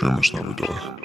чем мы с нами делаем.